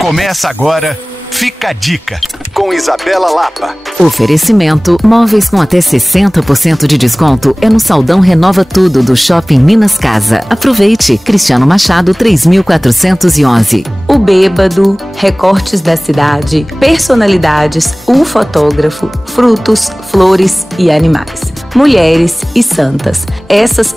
Começa agora, fica a dica, com Isabela Lapa. Oferecimento: móveis com até 60% de desconto é no Saldão Renova Tudo do Shopping Minas Casa. Aproveite! Cristiano Machado 3411. O Bêbado, Recortes da Cidade, Personalidades, um fotógrafo, frutos, flores e animais. Mulheres e Santas. Essas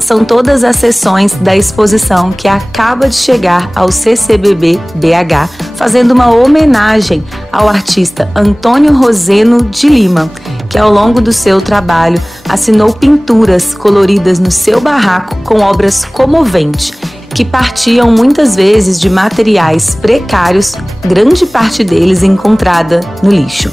são todas as sessões da exposição que acaba de chegar ao CCBB BH, fazendo uma homenagem ao artista Antônio Roseno de Lima, que ao longo do seu trabalho assinou pinturas coloridas no seu barraco com obras comoventes que partiam muitas vezes de materiais precários, grande parte deles encontrada no lixo.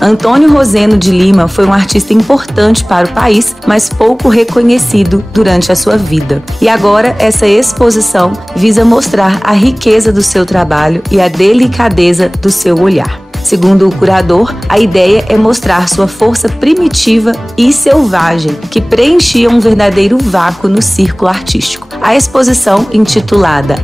Antônio Roseno de Lima foi um artista importante para o país, mas pouco reconhecido durante a sua vida. E agora essa exposição visa mostrar a riqueza do seu trabalho e a delicadeza do seu olhar. Segundo o curador, a ideia é mostrar sua força primitiva e selvagem, que preenchia um verdadeiro vácuo no círculo artístico. A exposição, intitulada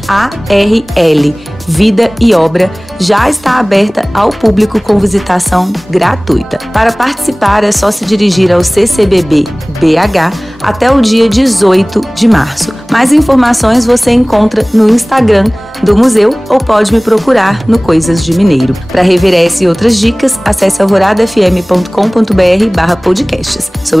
ARL Vida e Obra, já está aberta ao público com visitação gratuita. Para participar é só se dirigir ao CCBB BH até o dia 18 de março. Mais informações você encontra no Instagram do museu ou pode me procurar no Coisas de Mineiro. Para rever essa e outras dicas, acesse alvoradafm.com.br barra podcasts. Sou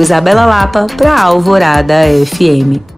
Isabela Lapa para Alvorada FM.